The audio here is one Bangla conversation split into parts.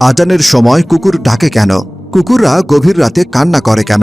আজানের সময় কুকুর ডাকে কেন? কুকুররা গভীর রাতে কান্না করে কেন?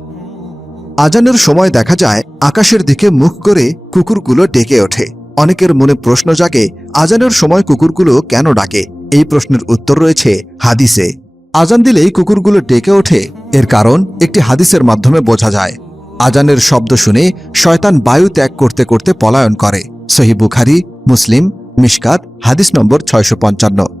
আজানের সময় দেখা যায়, আকাশের দিকে মুখ করে কুকুরগুলো ডেকে ওঠে। অনেকের মনে প্রশ্ন জাগে, আজানের সময় কুকুরগুলো কেন ডাকে? এই প্রশ্নের উত্তর রয়েছে হাদিসে। আজান দিলেই কুকুরগুলো ডেকে ওঠে। এর কারণ একটি হাদিসের মাধ্যমে বোঝা যায়। আজানের শব্দ শুনে শয়তান বায়ু ত্যাগ করতে করতে পলায়ন করে। সহি বুখারি, মুসলিম, মিশকাত, হাদিস নম্বর ছয়শো পঞ্চান্ন।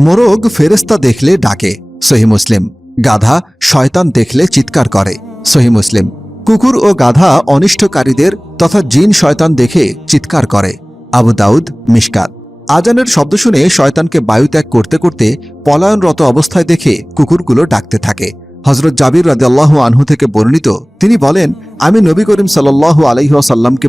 মোরগ ফেরেস্তা দেখলে ডাকে, সহি মুসলিম। গাধা শয়তান দেখলে চিৎকার করে, সহি মুসলিম। কুকুর ও গাধা অনিষ্টকারীদের তথা জিন শয়তান দেখে চিৎকার করে। আবু দাউদ মিশকাত। আজানের শব্দ শুনে শয়তানকে বায়ুত্যাগ করতে করতে পলায়নরত অবস্থায় দেখে কুকুরগুলো ডাকতে থাকে। হজরত জাবির রাদিয়াল্লাহ আনহু থেকে বর্ণিত, তিনি বলেন, আমি নবী করিম সাল্লাহ আলহিহাসাল্লামকে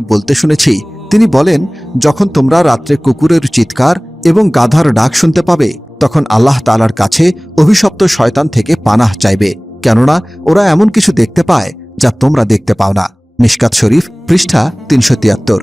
বলতে শুনেছি। তিনি বলেন, যখন তোমরা রাত্রে কুকুরের চিৎকার এবং গাধার ডাক শুনতে পাবে তখন আল্লাহ তালার কাছে অভিশপ্ত শয়তান থেকে পানাহ চাইবে, কেননা ওরা এমন কিছু দেখতে পায় যা তোমরা দেখতে পাও না। মিশকাত শরীফ, পৃষ্ঠা তিনশো তিয়াত্তর।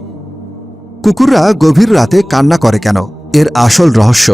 কুকুররা গভীর রাতে কান্না করে কেন? এর আসল রহস্য।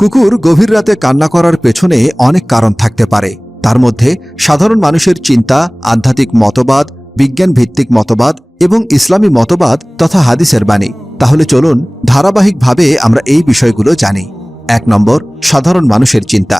কুকুর গভীর রাতে কান্না করার পেছনে অনেক কারণ থাকতে পারে। তার মধ্যে সাধারণ মানুষের চিন্তা, আধ্যাত্মিক মতবাদ বিজ্ঞান ভিত্তিক মতবাদ এবং ইসলামী মতবাদ তথা হাদিসের বাণী। তাহলে চলুন, ধারাবাহিকভাবে আমরা এই বিষয়গুলো জানি। এক নম্বর, সাধারণ মানুষের চিন্তা।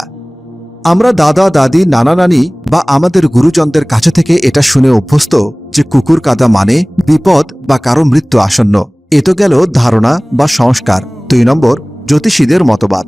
আমরা দাদা, দাদি, নানা, নানি বা আমাদের গুরুজনদের কাছে থেকে এটা শুনে অভ্যস্ত যে কুকুর কাদা মানে বিপদ বা কারও মৃত্যু আসন্ন। এ তো গেল ধারণা বা সংস্কার। দুই নম্বর, জ্যোতিষীদের মতবাদ।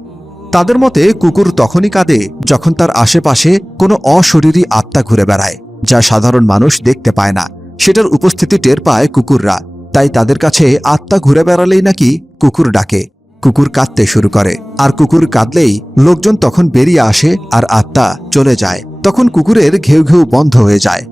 তাদের মতে কুকুর তখনই কাঁদে যখন তার আশেপাশে কোনো অশরীরী আত্মা ঘুরে বেড়ায়, যা সাধারণ মানুষ দেখতে পায় না। সেটার উপস্থিতি টের পায় কুকুররা। তাই তাদের কাছে আত্মা ঘুরে বেড়ালেই নাকি কুকুর ডাকে। কুকুর কাঁদতে শুরু করে। আর কুকুর কাঁদলেই লোকজন তখন বেরিয়ে আসে আর আত্মা চলে যায়। তখন কুকুরের ঘেউ ঘেউ বন্ধ হয়ে যায়।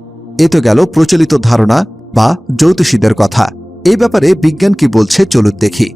এ তো গেল প্রচলিত ধারণা বা জ্যোতিষীদের কথা। এই ব্যাপারে বিজ্ঞান কি বলছে চলুন দেখি।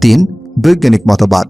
তিন, বৈজ্ঞানিক মতবাদ।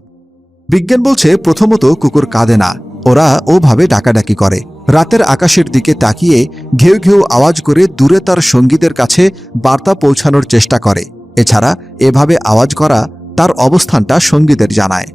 বিজ্ঞান বলছে প্রথমত কুকুর কাঁদে না। ওরা ওভাবে ডাকাডাকি করে। রাতের আকাশের দিকে তাকিয়ে ঘেউ ঘেউ আওয়াজ করে দূরে তার সঙ্গীদের কাছে বার্তা পৌঁছানোর চেষ্টা করে। এছাড়া এভাবে আওয়াজ করা তার অবস্থানটা সঙ্গীদের জানায়।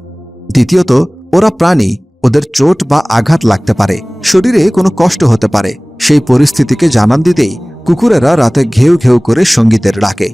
দ্বিতীয়ত, ওরা প্রাণী, ওদের চোট বা আঘাত লাগতে পারে, শরীরে কোনো কষ্ট হতে পারে। সেই পরিস্থিতিকে জানান দিতেই কুকুরেরা রাতে ঘেউ ঘেউ করে সঙ্গীতের ডাকে।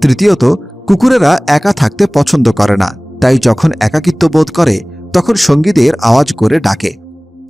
তৃতীয়ত, কুকুরেরা একা থাকতে পছন্দ করে না, তাই যখন একাকিত্ব বোধ করে, তখন সঙ্গীদের আওয়াজ করে ডাকে।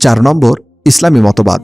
চার নম্বর, ইসলামী মতবাদ।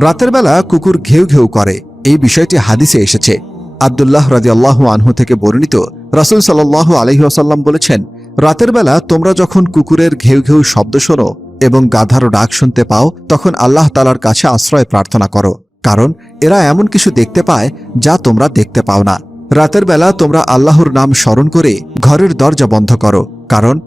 রাতের বেলা কুকুর ঘেউ ঘেউ করে, এই বিষয়টি হাদিসে এসেছে। আবদুল্লাহ রাজি আল্লাহ আনহু থেকে বর্ণিত, রাসুল সাল্লাহ আলহিহাসাল্লাম বলেছেন, রাতের বেলা তোমরা যখন কুকুরের ঘেউ ঘেউ শব্দ শোনো এবং গাধারও ডাক শুনতে পাও, তখন আল্লাহ তালার কাছে আশ্রয় প্রার্থনা করো। কারণ, এরা এমন কিছু দেখতে পায় যা তোমরা দেখতে পাও না। রাতের বেলা তোমরা আল্লাহর নাম স্মরণ করে ঘরের দরজা বন্ধ করো। কারণ,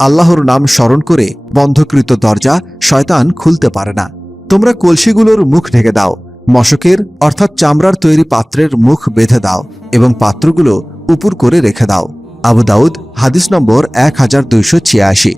আল্লাহর নাম স্মরণ করে বন্ধকৃত দরজা শয়তান খুলতে পারে না। তোমরা কলসিগুলোর মুখ ঢেকে দাও। মশকের, অর্থাৎ চামড়ার তৈরি পাত্রের মুখ বেঁধে দাও এবং পাত্রগুলো উপুর করে রেখে দাও। আবু দাউদ, হাদিস নম্বর এক হাজার দুইশো ছিয়াশি।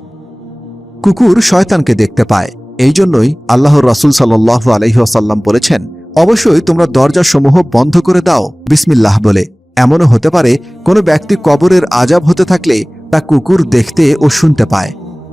কুকুর শয়তানকে দেখতে পায়। এই জন্যই আল্লাহর রসুল সাল্লাহ আলহিহাসাল্লাম বলেছেন, অবশ্যই তোমরা দরজাসমূহ বন্ধ করে দাও। বিসমিল্লাহ বলে। এমনও হতে পারে, কোনো ব্যক্তি কবরের আজাব হতে থাকলে তা কুকুর দেখতে ও শুনতে পায়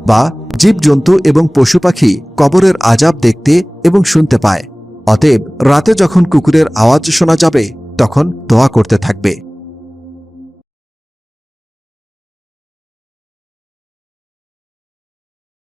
বা জীবজন্তু এবং পশু পাখি কবরের আজাব দেখতে এবং শুনতে পায়। অতএব রাতে যখন কুকুরের আওয়াজ শোনা যাবে তখন দোয়া করতে থাকবে।